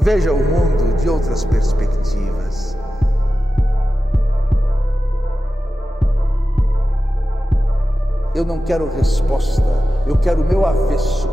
Veja o mundo de outras perspectivas. Eu não quero resposta, eu quero o meu avesso.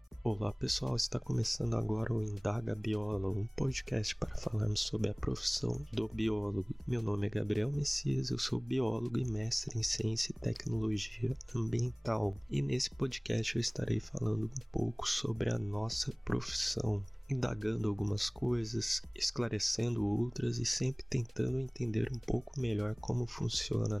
Olá pessoal, está começando agora o Indaga Biólogo, um podcast para falarmos sobre a profissão do biólogo. Meu nome é Gabriel Messias, eu sou biólogo e mestre em ciência e tecnologia ambiental. E nesse podcast eu estarei falando um pouco sobre a nossa profissão indagando algumas coisas, esclarecendo outras e sempre tentando entender um pouco melhor como funciona a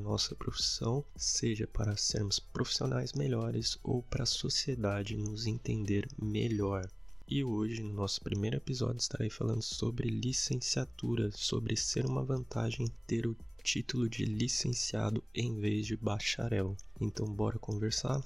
nossa profissão, seja para sermos profissionais melhores ou para a sociedade nos entender melhor. E hoje, no nosso primeiro episódio, estarei falando sobre licenciatura, sobre ser uma vantagem ter o título de licenciado em vez de bacharel. Então, bora conversar?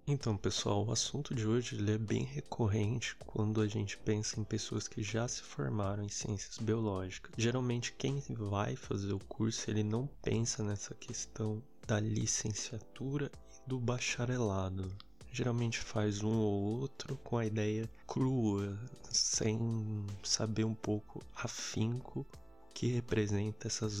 Então, pessoal, o assunto de hoje ele é bem recorrente quando a gente pensa em pessoas que já se formaram em ciências biológicas. Geralmente, quem vai fazer o curso ele não pensa nessa questão da licenciatura e do bacharelado. Geralmente faz um ou outro com a ideia crua, sem saber um pouco afinco que representa essas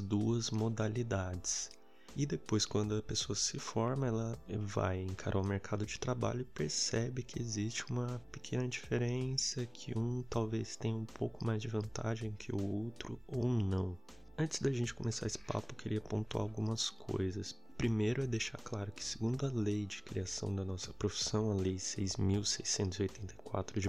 duas modalidades. E depois, quando a pessoa se forma, ela vai encarar o mercado de trabalho e percebe que existe uma pequena diferença, que um talvez tenha um pouco mais de vantagem que o outro ou não. Antes da gente começar esse papo, queria pontuar algumas coisas. Primeiro é deixar claro que, segundo a lei de criação da nossa profissão, a Lei 6.684 de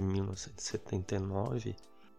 1979,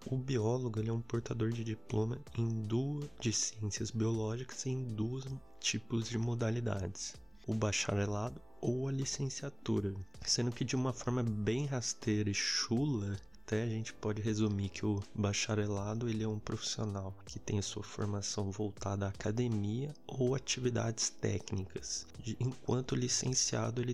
o biólogo é um portador de diploma em duas de ciências biológicas em duas tipos de modalidades: o bacharelado ou a licenciatura. Sendo que de uma forma bem rasteira e chula, até a gente pode resumir que o bacharelado ele é um profissional que tem sua formação voltada à academia ou atividades técnicas, enquanto o licenciado ele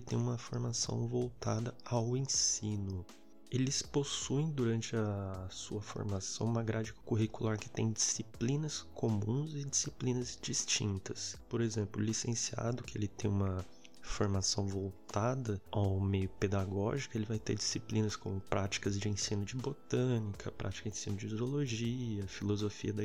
tem uma formação voltada ao ensino. Eles possuem durante a sua formação uma grade curricular que tem disciplinas comuns e disciplinas distintas. Por exemplo, o licenciado que ele tem uma formação voltada ao meio pedagógico, ele vai ter disciplinas como práticas de ensino de botânica, prática de ensino de zoologia, filosofia da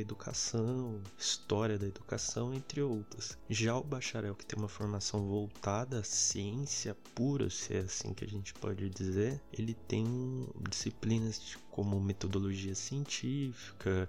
educação, história da educação, entre outras. Já o bacharel que tem uma formação voltada à ciência pura, se é assim que a gente pode dizer, ele tem disciplinas como metodologia científica,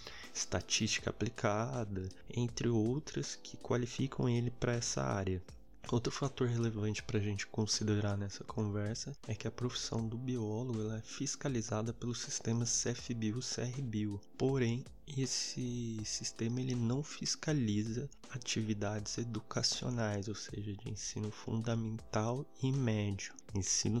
estatística aplicada, entre outras que qualificam ele para essa área. Outro fator relevante para a gente considerar nessa conversa é que a profissão do biólogo é fiscalizada pelo sistema CFBio-CRBio. Porém, esse sistema ele não fiscaliza atividades educacionais, ou seja, de ensino fundamental e médio. Ensino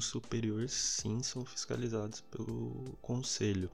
superior, sim, são fiscalizados pelo conselho.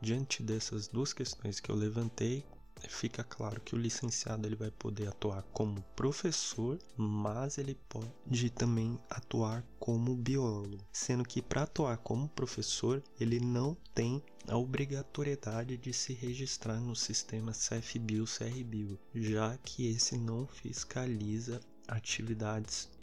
Diante dessas duas questões que eu levantei, fica claro que o licenciado ele vai poder atuar como professor, mas ele pode também atuar como biólogo, sendo que para atuar como professor ele não tem a obrigatoriedade de se registrar no sistema CFBio-CRBio, já que esse não fiscaliza atividades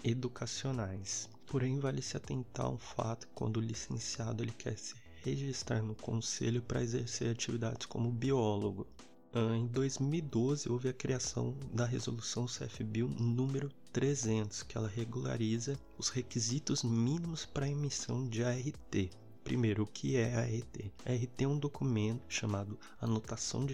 educacionais. Porém, vale se atentar a um fato quando o licenciado ele quer se registrar no conselho para exercer atividades como biólogo. Ah, em 2012 houve a criação da resolução CFBio número 300, que ela regulariza os requisitos mínimos para a emissão de ART. Primeiro, o que é ART? ART é um documento chamado Anotação de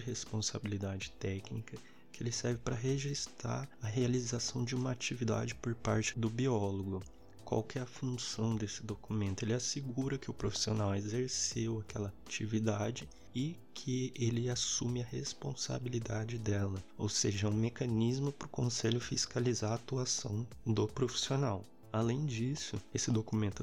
Responsabilidade Técnica que ele serve para registrar a realização de uma atividade por parte do biólogo. Qual é a função desse documento? Ele assegura que o profissional exerceu aquela atividade e que ele assume a responsabilidade dela, ou seja, um mecanismo para o conselho fiscalizar a atuação do profissional. Além disso, esse documento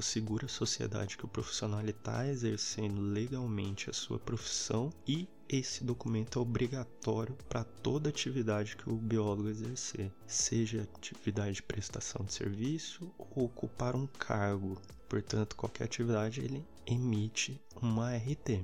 assegura à sociedade que o profissional está exercendo legalmente a sua profissão e esse documento é obrigatório para toda atividade que o biólogo exercer, seja atividade de prestação de serviço ou ocupar um cargo. Portanto, qualquer atividade ele emite uma RT.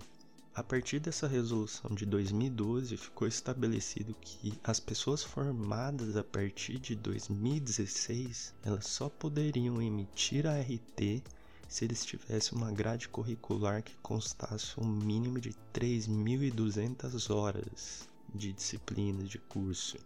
A partir dessa resolução de 2012, ficou estabelecido que as pessoas formadas a partir de 2016, elas só poderiam emitir a RT se eles tivessem uma grade curricular que constasse um mínimo de 3.200 horas de disciplinas de curso.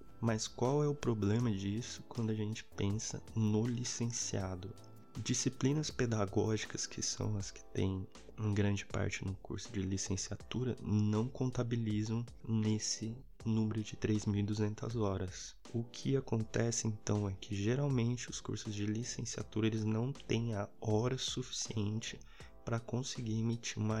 Mas qual é o problema disso quando a gente pensa no licenciado? Disciplinas pedagógicas, que são as que têm em grande parte no curso de licenciatura, não contabilizam nesse número de 3.200 horas. O que acontece então é que geralmente os cursos de licenciatura eles não têm a hora suficiente para conseguir emitir uma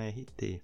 RT.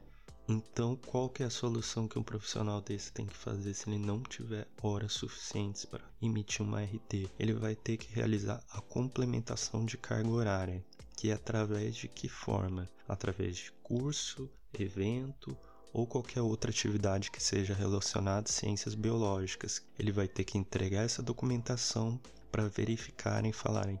Então, qual que é a solução que um profissional desse tem que fazer se ele não tiver horas suficientes para emitir uma RT? Ele vai ter que realizar a complementação de carga horária, que é através de que forma? Através de curso, evento ou qualquer outra atividade que seja relacionada a ciências biológicas. Ele vai ter que entregar essa documentação para verificarem e falarem: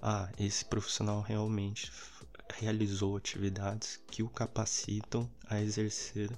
ah, esse profissional realmente realizou atividades que o capacitam a exercer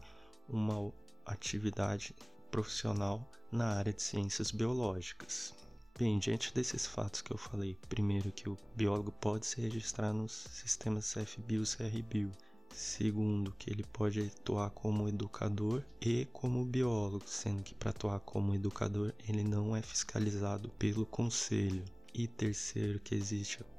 uma atividade profissional na área de ciências biológicas. Bem, diante desses fatos que eu falei, primeiro que o biólogo pode se registrar nos sistemas CFBio e CRBio, segundo que ele pode atuar como educador e como biólogo, sendo que para atuar como educador ele não é fiscalizado pelo conselho. E terceiro, que existe a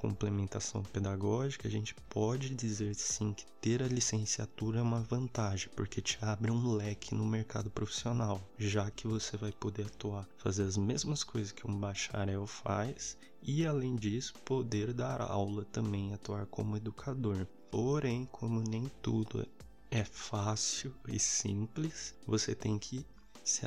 complementação pedagógica, a gente pode dizer sim que ter a licenciatura é uma vantagem, porque te abre um leque no mercado profissional, já que você vai poder atuar, fazer as mesmas coisas que um bacharel faz e, além disso, poder dar aula também, atuar como educador. Porém, como nem tudo é fácil e simples, você tem que se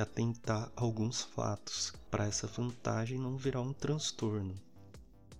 atentar a alguns fatos para essa vantagem não virar um transtorno.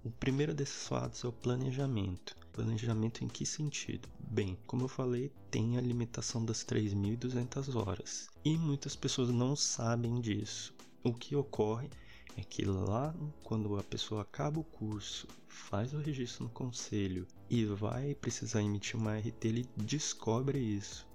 O primeiro desses fatos é o planejamento. Planejamento em que sentido? Bem, como eu falei, tem a limitação das 3.200 horas e muitas pessoas não sabem disso. O que ocorre é que lá, quando a pessoa acaba o curso, faz o registro no conselho e vai precisar emitir uma RT, ele descobre isso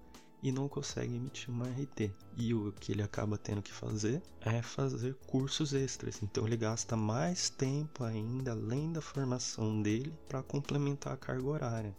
e não consegue emitir uma RT. E o que ele acaba tendo que fazer é fazer cursos extras. Então ele gasta mais tempo ainda, além da formação dele, para complementar a carga horária.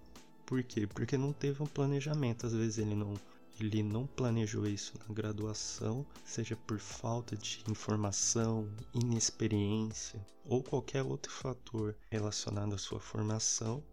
Por quê? Porque não teve um planejamento. Às vezes ele não ele não planejou isso na graduação, seja por falta de informação, inexperiência ou qualquer outro fator relacionado à sua formação,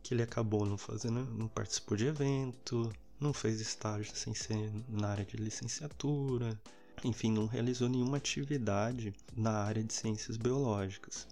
que ele acabou não fazendo, não participou de evento, não fez estágio sem ser na área de licenciatura, enfim, não realizou nenhuma atividade na área de ciências biológicas.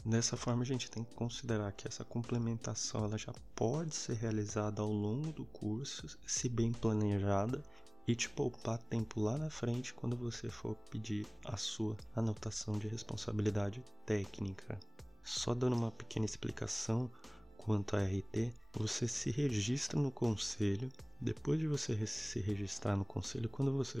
Dessa forma, a gente tem que considerar que essa complementação ela já pode ser realizada ao longo do curso, se bem planejada, e te poupar tempo lá na frente quando você for pedir a sua anotação de responsabilidade técnica. Só dando uma pequena explicação, quanto à RT, você se registra no conselho. Depois de você se registrar no conselho, quando você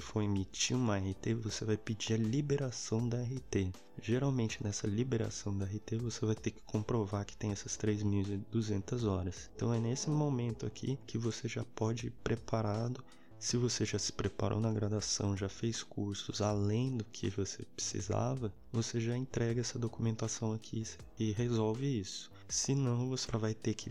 for emitir uma RT, você vai pedir a liberação da RT. Geralmente nessa liberação da RT, você vai ter que comprovar que tem essas 3.200 horas. Então é nesse momento aqui que você já pode ir preparado se você já se preparou na graduação, já fez cursos além do que você precisava, você já entrega essa documentação aqui e resolve isso. Senão, você vai ter que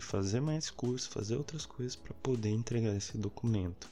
fazer mais cursos, fazer outras coisas para poder entregar esse documento.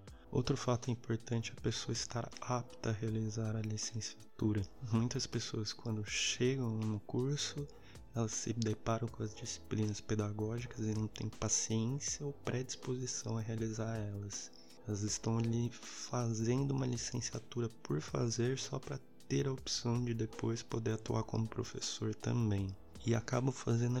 Outro fato importante é a pessoa estar apta a realizar a licenciatura. Muitas pessoas, quando chegam no curso, elas se deparam com as disciplinas pedagógicas e não têm paciência ou predisposição a realizar elas. Elas estão ali fazendo uma licenciatura por fazer só para ter a opção de depois poder atuar como professor também. E acabam fazendo a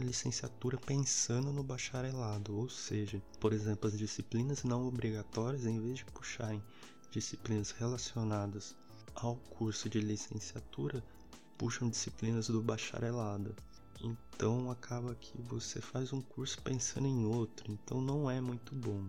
licenciatura pensando no bacharelado, ou seja, por exemplo, as disciplinas não obrigatórias, em vez de puxarem disciplinas relacionadas ao curso de licenciatura, puxam disciplinas do bacharelado. Então acaba que você faz um curso pensando em outro, então não é muito bom.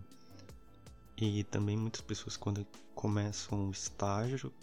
E também muitas pessoas quando começam o estágio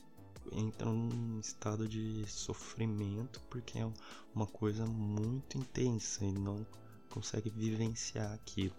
entram num estado de sofrimento porque é uma coisa muito intensa e não consegue vivenciar aquilo.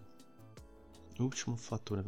O último fator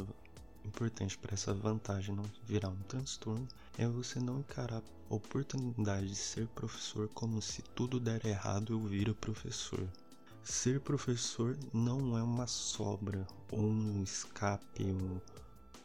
importante para essa vantagem não virar um transtorno é você não encarar a oportunidade de ser professor como se tudo der errado eu viro professor. Ser professor não é uma sobra ou um escape um,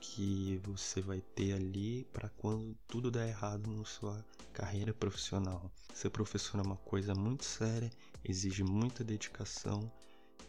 que você vai ter ali para quando tudo der errado na sua carreira profissional. Ser professor é uma coisa muito séria, exige muita dedicação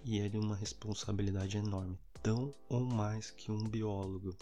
e é de uma responsabilidade enorme tão ou mais que um biólogo.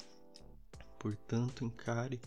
Portanto, encare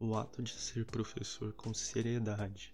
o ato de ser professor com seriedade.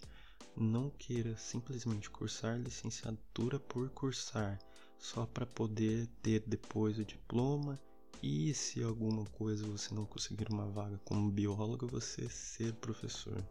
Não queira simplesmente cursar licenciatura por cursar, só para poder ter depois o diploma e se alguma coisa você não conseguir uma vaga como biólogo, você ser professor.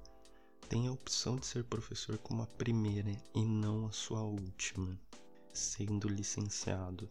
Tenha a opção de ser professor como a primeira e não a sua última, sendo licenciado.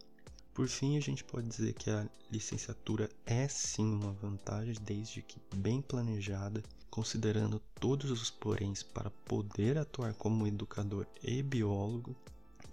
Por fim, a gente pode dizer que a licenciatura é sim uma vantagem, desde que bem planejada, considerando todos os poréns para poder atuar como educador e biólogo,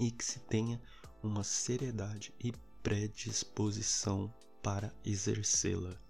e que se tenha uma seriedade e predisposição para exercê-la.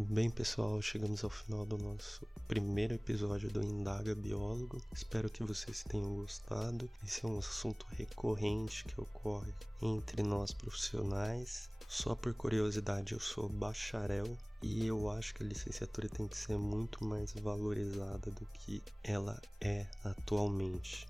Bem, pessoal, chegamos ao final do nosso primeiro episódio do Indaga Biólogo. Espero que vocês tenham gostado. Esse é um assunto recorrente que ocorre entre nós profissionais. Só por curiosidade, eu sou bacharel e eu acho que a licenciatura tem que ser muito mais valorizada do que ela é atualmente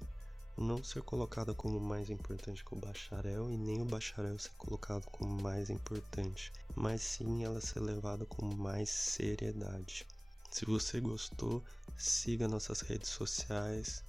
não ser colocada como mais importante que o bacharel e nem o bacharel ser colocado como mais importante, mas sim ela ser levada com mais seriedade. Se você gostou, siga nossas redes sociais,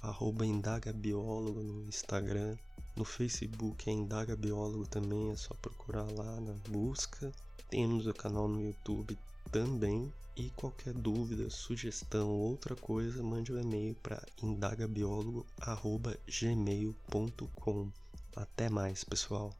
arroba indagabiólogo no Instagram, no Facebook é indagabiólogo também, é só procurar lá na busca. Temos o canal no YouTube também, e qualquer dúvida, sugestão ou outra coisa, mande um e-mail para indagabiólogo.gmail.com. Até mais, pessoal!